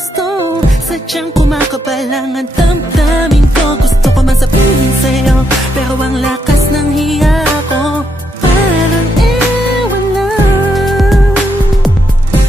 gusto. Sadyang kumakapalang ang damdamin ko. Gusto ko man sabihin sa'yo Pero ang lakas ng hiya ko. Parang ewan lang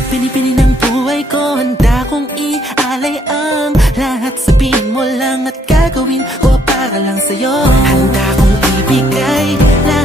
Pinipili ng buhay ko Handa kong ialay ang lahat. Sabihin mo lang at gagawin ko para lang sa'yo. Handa kong ibigay lahat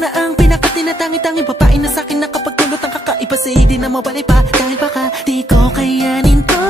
Sana ang pinakatinatangin-tangin Babae na sa akin na kapag tulot ang kakaiba Sa hindi na mabalay pa. Dahil baka di ko kayanin to.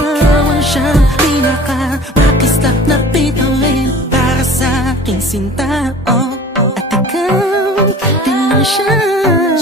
Ikaw ang siyang pinaka Makislap na bituin Para sa aking sinta. Oh, At ikaw din ang siyang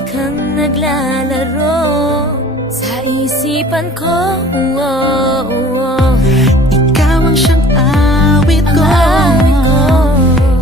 ang musikang naglalaro. Sa isipan ko oh, oh, oh. Ikaw ang siyang awit Ang ko. awit ko.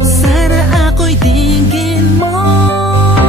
Sana ako'y dinggin mo.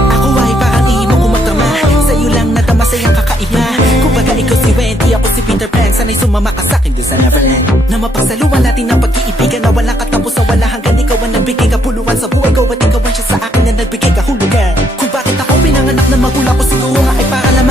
Ako ay parang imo kumatama Sa'yo lang natama sa'yang kakaiba. Kumbaga ikaw si Wendy, ako si Peter Pan. Sana'y sumama ka sa'kin dun sa Neverland. Na mapagsaluan natin ang pag-iibigan Na walang katapusan, wala hanggan Ikaw ang nagbigay kapuluan sa buhay ko At ikaw ang siya sa akin na nagbigay kahulugan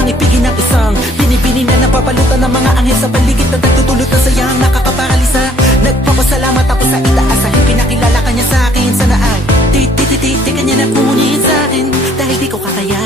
pangipigin ng isang Binibini na napapalutan ng mga anghel sa paligid na nagtutulot ng sayang nakakaparalisa. Nagpapasalamat ako sa itaas sa ipinakilala kanya sa akin. Sana ay tititititika niya na kunin sa akin. Dahil di ko kakaya